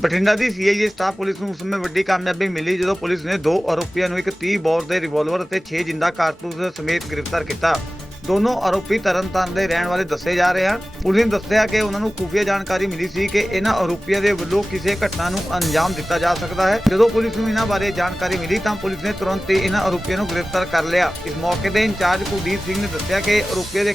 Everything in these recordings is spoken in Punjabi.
ਬਠਿੰਡਾ ਦੀ ਸੀਆਈਏ ਸਟਾਫ ਪੁਲਿਸ ਨੂੰ ਉਸ ਸਮੇਂ ਵੱਡੀ ਕਾਮਯਾਬੀ ਮਿਲੀ ਜਦੋਂ ਪੁਲਿਸ ਨੇ ਦੋ ਆਰੋਪੀਆਂ ਨੂੰ ਇੱਕ 30 ਬੋਰ ਦੇ ਰਿਵਾਲਵਰ ਅਤੇ 6 ਜਿੰਦਾ ਕਾਰਤੂਸ ਸਮੇਤ ਗ੍ਰਿਫਤਾਰ ਕੀਤਾ। ਦੋਨੋਂ ਆਰੋਪੀ ਤਰਨਤਾਰਨ ਦੇ ਰਹਿਣ ਵਾਲੇ ਦੱਸੇ ਜਾ ਰਹੇ ਹਨ। ਪੁਲਿਸ ਨੇ ਦੱਸਿਆ ਕਿ ਉਹਨਾਂ ਨੂੰ ਖੁਫੀਆ ਜਾਣਕਾਰੀ ਮਿਲੀ ਸੀ ਕਿ ਇਹਨਾਂ ਆਰੋਪੀਆਂ ਦੇ ਵੱਲੋਂ ਕਿਸੇ ਘਟਨਾ ਨੂੰ ਅੰਜਾਮ ਦਿੱਤਾ ਜਾ ਸਕਦਾ ਹੈ। ਜਦੋਂ ਪੁਲਿਸ ਨੂੰ ਇਹਨਾਂ ਬਾਰੇ ਜਾਣਕਾਰੀ ਮਿਲੀ ਤਾਂ ਪੁਲਿਸ ਨੇ ਤੁਰੰਤ ਹੀ ਇਹਨਾਂ ਆਰੋਪੀਆਂ ਨੂੰ ਗ੍ਰਿਫਤਾਰ ਕਰ ਲਿਆ। ਇਸ ਮੌਕੇ ਤੇ ਇੰਚਾਰਜ ਕੁਲਦੀਪ ਸਿੰਘ ਨੇ ਦੱਸਿਆ ਕਿ ਆਰੋਪੀਆਂ ਦੇ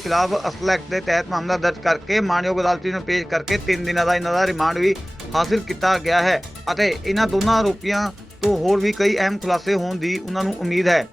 ਖਿਲਾਫ ਅਸਲ ਐਕਟ ਦੇ ਤਹਿਤ ਮਾਮਲਾ ਦਰਜ ਕਰਕੇ ਮਾਨਯੋਗ ਅਦਾਲਤ ਨੂੰ ਪੇਸ਼ ਕਰਕੇ 3 ਦਿਨਾਂ ਦਾ ਇਹਨਾਂ ਦਾ ਰਿਮਾਂਡ ਵੀ ਹਾਸਿਲ ਕੀਤਾ ਗਿਆ ਹੈ ਅਤੇ ਇਹਨਾਂ ਦੋਨਾਂ ਆਰੋਪੀਆਂ ਤੋਂ ਹੋਰ ਵੀ ਕਈ ਅਹਿਮ ਖੁਲਾਸੇ ਹੋਣ ਦੀ ਉਹਨਾਂ ਨੂੰ ਉਮੀਦ ਹੈ।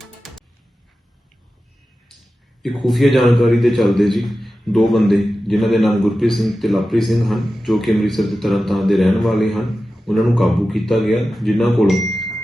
ਇੱਕ ਖੁਫੀਆ ਜਾਣਕਾਰੀ ਦੇ ਚੱਲਦੇ ਜੀ, ਦੋ ਬੰਦੇ ਜਿਨ੍ਹਾਂ ਦੇ ਨਾਮ ਗੁਰਪ੍ਰੀਤ ਸਿੰਘ ਤੇ ਲਵਪ੍ਰੀਤ ਸਿੰਘ ਹਨ, ਜੋ ਕਿ ਅੰਮ੍ਰਿਤਸਰ ਦੇ ਤਰਨਤਾਰਨ ਦੇ ਰਹਿਣ ਵਾਲੇ ਹਨ, ਉਹਨਾਂ ਨੂੰ ਕਾਬੂ ਕੀਤਾ ਗਿਆ, ਜਿਨ੍ਹਾਂ ਕੋਲੋਂ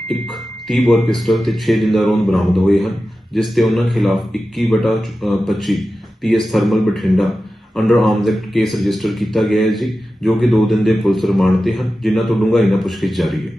ਇੱਕ 30 ਬੋਰ ਪਿਸਟਲ ਤੇ 6 ਜਿੰਦਾ ਰੌਂਦ ਬਰਾਮਦ ਹੋਏ ਹਨ, ਜਿਸ ਤੇ ਉਹਨਾਂ ਖਿਲਾਫ 21 ਬਟਾ 25 PS thermal Bathinda under arms act case register ਕੀਤਾ ਗਿਆ ਹੈ ਜੀ, ਜੋ ਕਿ 2 ਦਿਨ ਦੇ ਪੁਲਿਸ ਰਿਮਾਂਡ ਤੇ ਹਨ, ਜਿਨ੍ਹਾਂ ਤੋਂ ਡੂੰਘਾਈ ਨਾਲ ਪੁੱਛਗਿੱਛ ਜਾਰੀ ਹੈ।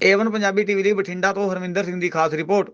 ਏਵਨ ਪੰਜਾਬੀ ਟੀਵੀ ਲਈ ਬਠਿੰਡਾ ਤੋਂ ਹਰਮਿੰਦਰ ਸਿੰਘ ਦੀ ਖਾਸ ਰਿਪੋਰਟ।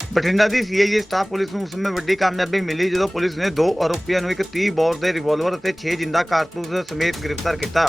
ਬਠਿੰਡਾ ਦੀ ਸੀਆਈਏ ਸਟਾਫ ਪੁਲਿਸ ਨੂੰ ਉਸ ਸਮੇਂ ਵੱਡੀ ਕਾਮਯਾਬੀ ਮਿਲੀ ਜਦੋਂ ਪੁਲਿਸ ਨੇ ਦੋ ਆਰੋਪੀਆਂ ਨੂੰ ਇੱਕ 30 ਬੋਰ ਦੇ ਰਿਵਾਲਵਰ ਅਤੇ 6 ਜਿੰਦਾ ਕਾਰਤੂਸ ਸਮੇਤ ਗ੍ਰਿਫਤਾਰ ਕੀਤਾ।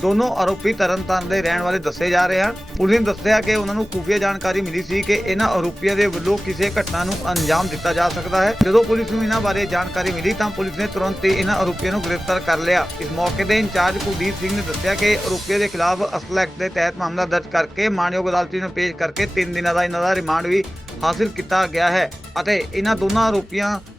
ਦੋਨੋਂ ਆਰੋਪੀ ਤਰਨਤਾਰਨ ਦੇ ਰਹਿਣ ਵਾਲੇ ਦੱਸੇ ਜਾ ਰਹੇ ਹਨ। ਪੁਲਿਸ ਨੇ ਦੱਸਿਆ ਕਿ ਉਹਨਾਂ ਨੂੰ ਖੁਫੀਆ ਜਾਣਕਾਰੀ ਮਿਲੀ ਸੀ ਕਿ ਇਹਨਾਂ ਆਰੋਪੀਆਂ ਦੇ ਵੱਲੋਂ ਕਿਸੇ ਘਟਨਾ ਨੂੰ ਅੰਜਾਮ ਦਿੱਤਾ ਜਾ ਸਕਦਾ ਹੈ। ਜਦੋਂ ਪੁਲਿਸ ਨੂੰ ਇਹਨਾਂ ਬਾਰੇ ਜਾਣਕਾਰੀ ਮਿਲੀ ਤਾਂ ਪੁਲਿਸ ਨੇ ਤੁਰੰਤ ਹੀ ਇਹਨਾਂ ਆਰੋਪੀਆਂ ਨੂੰ ਗ੍ਰਿਫਤਾਰ ਕਰ ਲਿਆ। ਇਸ ਮੌਕੇ ਦੇ ਇੰਚਾਰਜ ਕੁਲਦੀਪ ਸਿੰਘ ਨੇ ਦੱਸਿਆ ਕਿ ਆਰੋਪੀਆਂ ਦੇ ਖਿਲਾਫ ਅਸਲ ਐਕਟ ਦੇ ਤਹਿਤ ਮਾਮਲਾ ਦਰਜ ਕਰਕੇ ਮਾਨਯੋਗ ਅਦਾਲਤ ਨੂੰ ਪੇਸ਼ ਕਰਕੇ 3 ਦਿਨਾਂ ਦਾ ਇਹਨਾਂ ਦਾ ਰਿਮਾਂਡ ਵੀ ਹਾਸਿਲ ਕੀਤਾ ਗਿਆ ਹੈ ਅਤੇ ਇਹਨਾਂ ਦੋਨਾਂ ਆਰੋਪੀਆਂ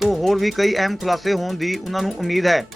ਤੋਂ ਹੋਰ ਵੀ ਕਈ ਅਹਿਮ ਖੁਲਾਸੇ ਹੋਣ ਦੀ ਉਹਨਾਂ ਨੂੰ ਉਮੀਦ ਹੈ।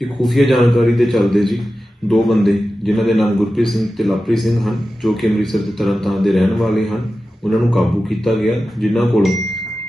ਇੱਕ ਖੁਫੀਆ ਜਾਣਕਾਰੀ ਦੇ ਚੱਲਦੇ ਜੀ ਦੋ ਬੰਦੇ, ਜਿਨ੍ਹਾਂ ਦੇ ਨਾਮ ਗੁਰਪ੍ਰੀਤ ਸਿੰਘ ਤੇ ਲਵਪ੍ਰੀਤ ਸਿੰਘ ਹਨ, ਜੋ ਕਿ ਅੰਮ੍ਰਿਤਸਰ ਦੇ ਤਰਨਤਾਰਨ ਦੇ ਰਹਿਣ ਵਾਲੇ ਹਨ। ਉਹਨਾਂ ਨੂੰ ਕਾਬੂ ਕੀਤਾ ਗਿਆ, ਜਿਨ੍ਹਾਂ ਕੋਲੋਂ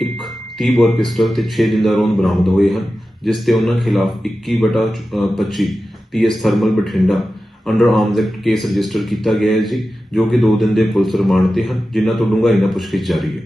ਇੱਕ 30 ਬੋਰ ਪਿਸਟਲ ਤੇ 6 ਜਿੰਦਾ ਰੌਂਦ ਬਰਾਮਦ ਹੋਏ ਹਨ, ਜਿਸ ਤੇ ਉਹਨਾਂ ਖਿਲਾਫ 21/25 PS thermal Bathinda under arms act case register ਕੀਤਾ ਗਿਆ ਹੈ ਜੀ, ਜੋ ਕਿ 2 ਦਿਨ ਦੇ ਪੁਲਿਸ ਰਿਮਾਂਡ ਤੇ ਹਨ, ਜਿਨ੍ਹਾਂ ਤੋਂ ਡੂੰਘਾਈ ਨਾਲ ਪੁੱਛਗਿੱਛ ਜਾਰੀ ਹੈ।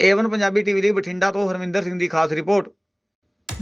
ਏਵਨ ਪੰਜਾਬੀ ਟੀਵੀ ਲਈ ਬਠਿੰਡਾ ਤੋਂ ਹਰਮਿੰਦਰ ਸਿੰਘ ਦੀ ਖਾਸ ਰਿਪੋਰਟ।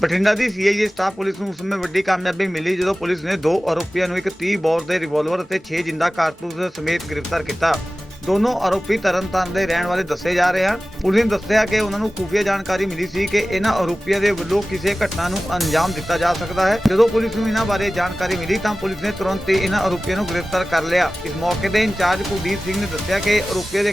ਬਠਿੰਡਾ ਦੀ ਸੀਆਈਏ ਸਟਾਫ ਪੁਲਿਸ ਨੂੰ ਉਸ ਸਮੇਂ ਵੱਡੀ ਕਾਮਯਾਬੀ ਮਿਲੀ ਜਦੋਂ ਪੁਲਿਸ ਨੇ ਦੋ ਆਰੋਪੀਆਂ ਨੂੰ ਇੱਕ 30 ਬੋਰ ਦੇ ਰਿਵਾਲਵਰ ਅਤੇ 6 ਜਿੰਦਾ ਕਾਰਤੂਸ ਸਮੇਤ ਗ੍ਰਿਫਤਾਰ ਕੀਤਾ। ਦੋਨੋਂ ਆਰੋਪੀ ਤਰਨਤਾਰਨ ਦੇ ਰਹਿਣ ਵਾਲੇ ਦੱਸੇ ਜਾ ਰਹੇ ਹਨ। ਪੁਲਿਸ ਨੇ ਦੱਸਿਆ ਕਿ ਉਹਨਾਂ ਨੂੰ ਖੁਫੀਆ ਜਾਣਕਾਰੀ ਮਿਲੀ ਸੀ ਕਿ ਇਹਨਾਂ ਆਰੋਪੀਆਂ ਦੇ ਵੱਲੋਂ ਕਿਸੇ ਘਟਨਾ ਨੂੰ ਅੰਜਾਮ ਦਿੱਤਾ ਜਾ ਸਕਦਾ ਹੈ। ਜਦੋਂ ਪੁਲਿਸ ਨੂੰ ਇਹਨਾਂ ਬਾਰੇ ਜਾਣਕਾਰੀ ਮਿਲੀ ਤਾਂ ਪੁਲਿਸ ਨੇ ਤੁਰੰਤ ਹੀ ਇਹਨਾਂ ਆਰੋਪੀਆਂ ਨੂੰ ਗ੍ਰਿਫਤਾਰ ਕਰ ਲਿਆ। ਇਸ ਮੌਕੇ ਦੇ ਇੰਚਾਰਜ ਕੁਲਦੀਪ ਸਿੰਘ ਨੇ ਦੱਸਿਆ ਕਿ ਆਰੋਪੀਆਂ ਦੇ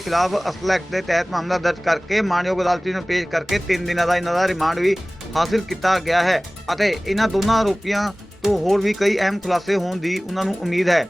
ਖਿਲਾਫ ਅਸਲ ਐਕਟ ਦੇ ਤਹਿਤ ਮਾਮਲਾ ਦਰਜ ਕਰਕੇ ਮਾਨਯੋਗ ਅਦਾਲਤ ਨੂੰ ਪੇਸ਼ ਕਰਕੇ 3 ਦਿਨਾਂ ਦਾ ਇਹਨਾਂ ਦਾ ਰਿਮਾਂਡ ਵੀ ਹਾਸਿਲ ਕੀਤਾ ਗਿਆ ਹੈ ਅਤੇ ਇਹਨਾਂ ਦੋਨਾਂ ਆਰੋਪੀਆਂ ਤੋਂ ਹੋਰ ਵੀ ਕਈ ਅਹਿਮ ਖੁਲਾਸੇ ਹੋਣ ਦੀ ਉਹਨਾਂ ਨੂੰ ਉਮੀਦ ਹੈ।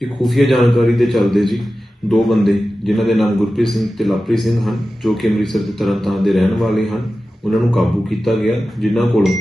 ਇੱਕ ਖੁਫੀਆ ਜਾਣਕਾਰੀ ਦੇ ਚੱਲਦੇ ਜੀ, ਦੋ ਬੰਦੇ ਜਿਨ੍ਹਾਂ ਦੇ ਨਾਮ ਗੁਰਪ੍ਰੀਤ ਸਿੰਘ ਤੇ ਲਵਪ੍ਰੀਤ ਸਿੰਘ ਹਨ, ਜੋ ਕਿ ਅੰਮ੍ਰਿਤਸਰ ਦੇ ਤਰਨਤਾਰਨ ਦੇ ਰਹਿਣ ਵਾਲੇ ਹਨ, ਉਹਨਾਂ ਨੂੰ ਕਾਬੂ ਕੀਤਾ ਗਿਆ, ਜਿਨ੍ਹਾਂ ਕੋਲੋਂ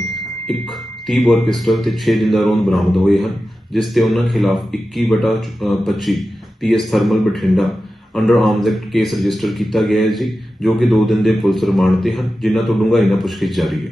ਇੱਕ 30 ਬੋਰ ਪਿਸਟਲ ਤੇ 6 ਜਿੰਦਾ ਰੌਂਦ ਬਰਾਮਦ ਹੋਏ ਹਨ, ਜਿਸ ਤੇ ਉਹਨਾਂ ਖਿਲਾਫ 21 ਬਟਾ 25 PS thermal Bathinda under arms act case register ਕੀਤਾ ਗਿਆ ਹੈ ਜੀ, ਜੋ ਕਿ 2 ਦਿਨ ਦੇ ਪੁਲਿਸ ਰਿਮਾਂਡ ਤੇ ਹਨ, ਜਿਨ੍ਹਾਂ ਤੋਂ ਡੂੰਘਾਈ ਨਾਲ ਪੁੱਛਗਿੱਛ ਜਾਰੀ ਹੈ।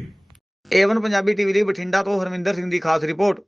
ਏਵਨ ਪੰਜਾਬੀ ਟੀਵੀ ਲਈ ਬਠਿੰਡਾ ਤੋਂ ਹਰਮਿੰਦਰ ਸਿੰਘ ਦੀ ਖਾਸ ਰਿਪੋਰਟ।